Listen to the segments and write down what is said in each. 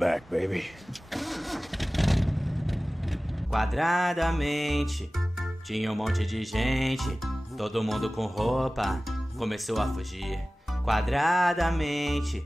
back, baby. Quadradamente, tinha um monte de gente, todo mundo com roupa, começou a fugir. Quadradamente,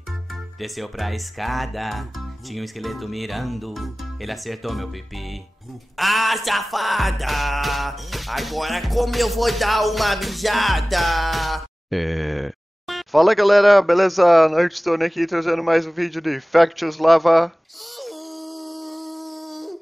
desceu pra escada, tinha um esqueleto mirando, ele acertou meu pipi. Ah, safada! Agora como eu vou dar uma mijada? É. Fala galera, beleza? Nerdstone aqui trazendo mais um vídeo de Factus Lava.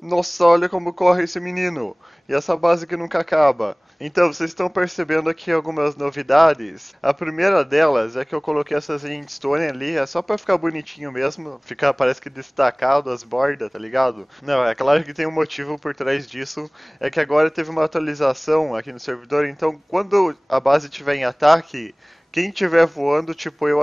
Nossa, olha como corre esse menino. E essa base que nunca acaba. Então, vocês estão percebendo aqui algumas novidades. A primeira delas é que eu coloquei essas endstone ali, é só pra ficar bonitinho mesmo. Ficar, parece que destacado as bordas, tá ligado? Não, é claro que tem um motivo por trás disso. É que agora teve uma atualização aqui no servidor, então quando a base estiver em ataque, quem estiver voando, tipo eu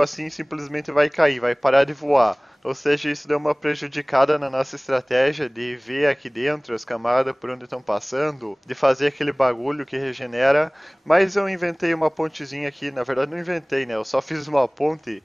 assim, simplesmente vai cair, vai parar de voar. Ou seja, isso deu uma prejudicada na nossa estratégia de ver aqui dentro as camadas por onde estão passando, de fazer aquele bagulho que regenera. Mas eu inventei uma pontezinha aqui, na verdade não inventei, né? Eu só fiz uma ponte.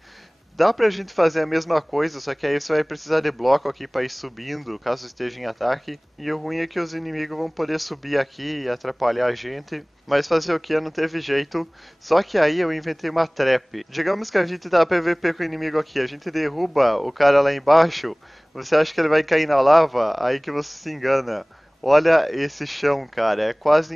Dá pra gente fazer a mesma coisa, só que aí você vai precisar de bloco aqui para ir subindo, caso esteja em ataque. E o ruim é que os inimigos vão poder subir aqui e atrapalhar a gente. Mas fazer o que não teve jeito. Só que aí eu inventei uma trap. Digamos que a gente dá PVP com o inimigo aqui, a gente derruba o cara lá embaixo. Você acha que ele vai cair na lava? Aí que você se engana. Olha esse chão, cara, é quase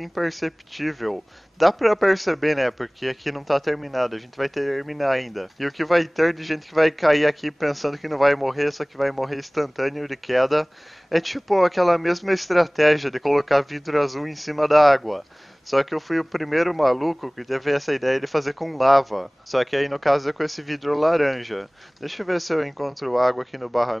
imperceptível. Dá pra perceber, né? Porque aqui não tá terminado, a gente vai terminar ainda. E o que vai ter de gente que vai cair aqui pensando que não vai morrer, só que vai morrer instantâneo de queda, é tipo aquela mesma estratégia de colocar vidro azul em cima da água. Só que eu fui o primeiro maluco que teve essa ideia de fazer com lava. Só que aí no caso é com esse vidro laranja. Deixa eu ver se eu encontro água aqui no Barra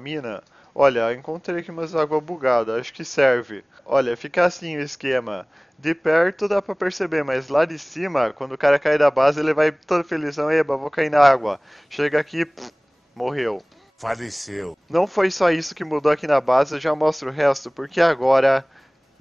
Mina. Olha, encontrei aqui umas água bugada, acho que serve. Olha, fica assim o esquema. De perto dá pra perceber, mas lá de cima, quando o cara cai da base, ele vai todo felizão, eba, vou cair na água. Chega aqui, pff, morreu. Faleceu. Não foi só isso que mudou aqui na base, eu já mostro o resto, porque agora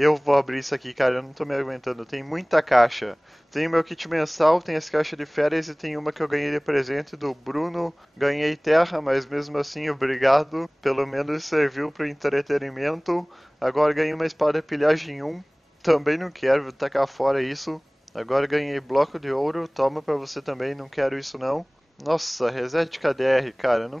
eu vou abrir isso aqui, cara, eu não tô me aguentando. Tem muita caixa. Tem o meu kit mensal, tem as caixas de férias e tem uma que eu ganhei de presente do Bruno. Ganhei terra, mas mesmo assim, obrigado. Pelo menos serviu pro entretenimento. Agora ganhei uma espada pilhagem 1. Também não quero, vou tacar fora isso. Agora ganhei bloco de ouro, toma pra você também, não quero isso não. Nossa, reset KDR, cara, não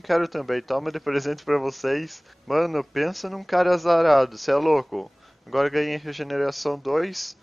quero também, toma de presente pra vocês. Mano, pensa num cara azarado, cê é louco. Agora ganhei regeneração 2.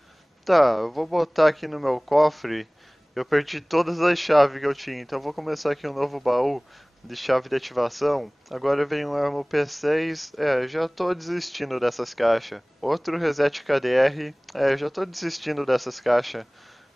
Tá, eu vou botar aqui no meu cofre. Eu perdi todas as chaves que eu tinha, então eu vou começar aqui um novo baú de chave de ativação. Agora vem um armo P6. É, já tô desistindo dessas caixas. Outro reset KDR. É, já tô desistindo dessas caixas.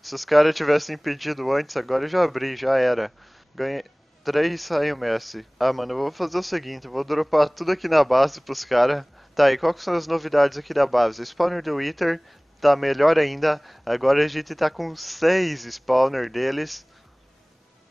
Se os caras tivessem pedido antes, agora eu já abri, já era. Ganhei 3 saiu Messi. Ah, mano, eu vou fazer o seguinte, eu vou dropar tudo aqui na base pros caras. Tá, e quais são as novidades aqui da base? O spawner do Wither tá melhor ainda. Agora a gente tá com 6 spawner deles.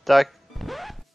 Tá.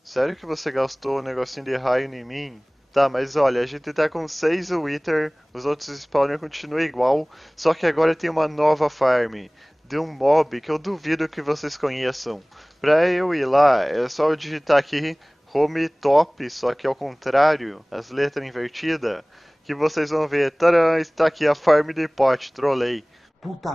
Sério que você gastou um negocinho de raio em mim? Tá, mas olha, a gente tá com 6 Wither, os outros spawner continuam igual, só que agora tem uma nova farm de um mob que eu duvido que vocês conheçam. Pra eu ir lá, é só eu digitar aqui home top, só que ao contrário, as letras invertidas, que vocês vão ver, taran, está aqui a farm de pot, trolei. Puta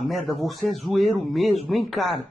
merda, você é zoeiro mesmo, hein, cara?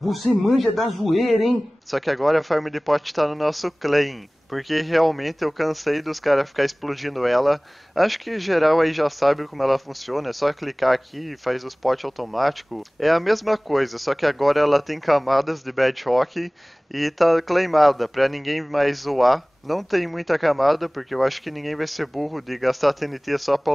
Você manja da zoeira, hein? Só que agora a farm de pot tá no nosso claim. Porque realmente eu cansei dos caras ficar explodindo ela. Acho que geral aí já sabe como ela funciona, é só clicar aqui e faz os potes automático. É a mesma coisa, só que agora ela tem camadas de bedrock e tá claimada pra ninguém mais zoar. Não tem muita camada, porque eu acho que ninguém vai ser burro de gastar TNT só pra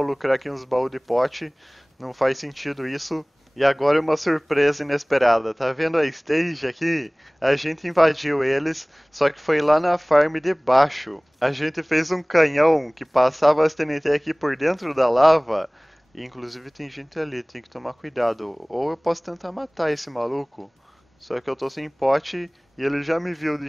lucrar aqui uns baús de pote. Não faz sentido isso. E agora uma surpresa inesperada. Tá vendo a stage aqui? A gente invadiu eles, só que foi lá na farm de baixo. A gente fez um canhão que passava as TNT aqui por dentro da lava. E inclusive tem gente ali, tem que tomar cuidado. Ou eu posso tentar matar esse maluco. Só que eu tô sem pote e ele já me viu de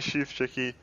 shift aqui.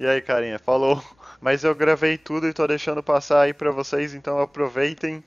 E aí, carinha, falou. Mas eu gravei tudo e tô deixando passar aí pra vocês, então aproveitem.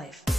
life.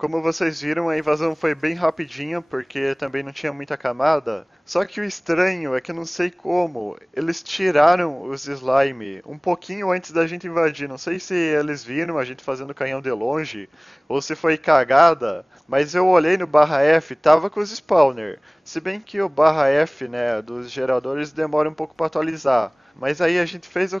Como vocês viram, a invasão foi bem rapidinha, porque também não tinha muita camada. Só que o estranho é que não sei como, eles tiraram os slime um pouquinho antes da gente invadir. Não sei se eles viram a gente fazendo canhão de longe, ou se foi cagada, mas eu olhei no barra F, tava com os spawner. Se bem que o barra F, né, dos geradores demora um pouco para atualizar. Mas aí a gente fez o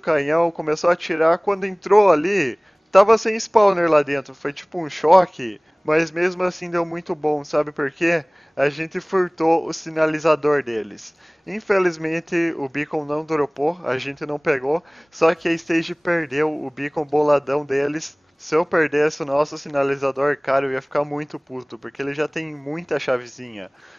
canhão, começou a atirar, quando entrou ali, tava sem spawner lá dentro. Foi tipo um choque. Mas mesmo assim deu muito bom, sabe por quê? A gente furtou o sinalizador deles. Infelizmente o beacon não dropou, a gente não pegou, só que a stage perdeu o beacon boladão deles. Se eu perdesse o nosso sinalizador, cara, eu ia ficar muito puto, porque ele já tem muita chavezinha.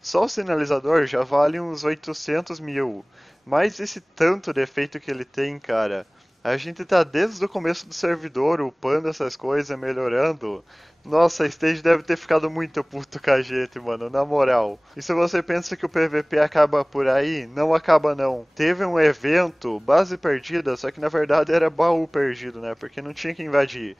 Só o sinalizador já vale uns 800 mil. Mas esse tanto defeito que ele tem, cara, a gente tá desde o começo do servidor upando essas coisas, melhorando. Nossa, a stage deve ter ficado muito puto com a gente, mano, na moral. E se você pensa que o PVP acaba por aí, não acaba não. Teve um evento, base perdida, só que na verdade era baú perdido, né? Porque não tinha que invadir.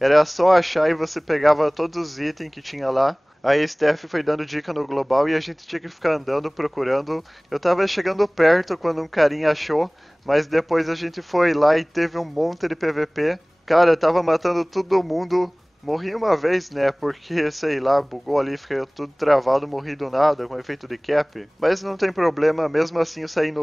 Era só achar e você pegava todos os itens que tinha lá. Aí a Steph foi dando dica no global e a gente tinha que ficar andando, procurando. Eu tava chegando perto quando um carinha achou, mas depois a gente foi lá e teve um monte de PVP. Cara, tava matando todo mundo. Morri uma vez, né? Porque, sei lá, bugou ali, ficou tudo travado, morri do nada, com efeito de cap. Mas não tem problema, mesmo assim eu saí no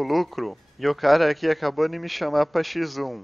lucro. E o cara aqui acabou de me chamar pra X1.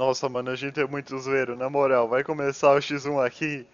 Nossa, mano, a gente é muito zoeiro, na moral. Vai começar o X1 aqui.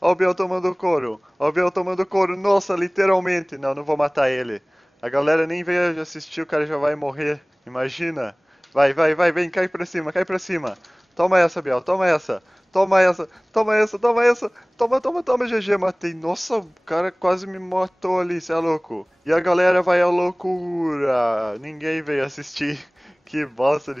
Ó o Biel tomando couro. Ó o Biel tomando couro. Nossa, literalmente. Não, não vou matar ele. A galera nem veio assistir, o cara já vai morrer. Imagina. Vai, vai, vai, vem, cai pra cima, cai pra cima. Toma essa, Biel, toma essa. Toma essa, toma essa, toma essa. Toma, toma, toma, GG, matei. Nossa, o cara quase me matou ali, cê é louco. E a galera vai à loucura. Ninguém veio assistir. Que bosta de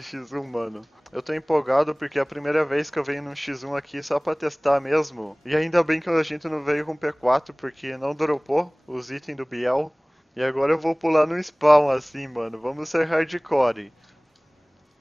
X1, mano. Eu tô empolgado porque é a primeira vez que eu venho num X1 aqui só pra testar mesmo. E ainda bem que a gente não veio com P4 porque não dropou os itens do Biel. E agora eu vou pular no spawn assim, mano. Vamos ser hardcore.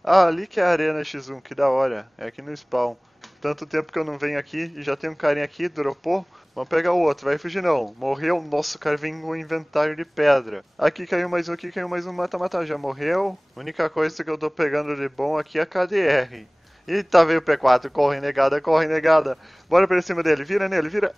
Ah, ali que é a arena X1, que da hora. É aqui no spawn. Tanto tempo que eu não venho aqui e já tem um carinha aqui, dropou. Vamos pegar o outro, vai fugir não. Morreu? Nossa, o cara vem um inventário de pedra. Aqui caiu mais um, aqui caiu mais um, mata, mata, já morreu. Única coisa que eu tô pegando de bom aqui é a KDR. Eita, veio o P4, corre negada, corre negada. Bora pra cima dele, vira nele, vira.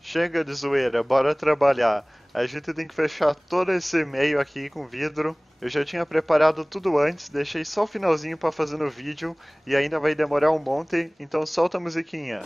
Chega de zoeira, bora trabalhar. A gente tem que fechar todo esse meio aqui com vidro. Eu já tinha preparado tudo antes, deixei só o finalzinho para fazer no vídeo e ainda vai demorar um monte, então solta a musiquinha.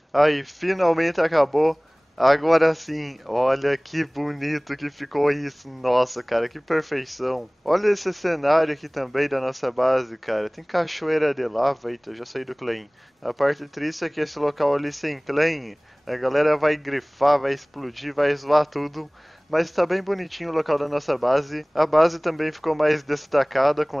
Aí, finalmente acabou. Agora sim, olha que bonito que ficou isso. Nossa, cara, que perfeição. Olha esse cenário aqui também da nossa base, cara. Tem cachoeira de lava. Eita, já saí do claim. A parte triste é que esse local ali sem claim, a galera vai grifar, vai explodir, vai zoar tudo mas está bem bonitinho o local da nossa base. A base também ficou mais destacada com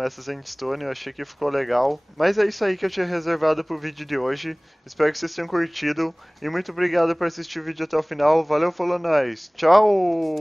essas endstone, eu achei que ficou legal. Mas é isso aí que eu tinha reservado pro vídeo de hoje. Espero que vocês tenham curtido e muito obrigado por assistir o vídeo até o final. Valeu, falou nós. Tchau!